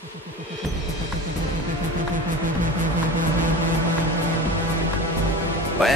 When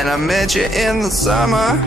I met you in the summer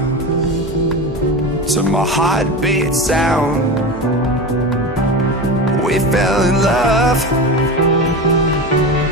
To my heartbeat sound We fell in love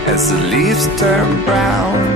As the leaves turn brown.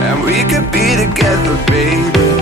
And we could be together, baby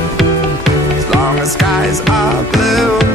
As long as skies are blue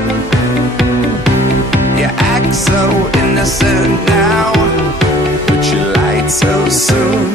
now, but you lied so soon.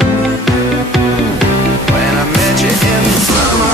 When I met you in summer.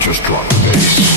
Just drop the bass.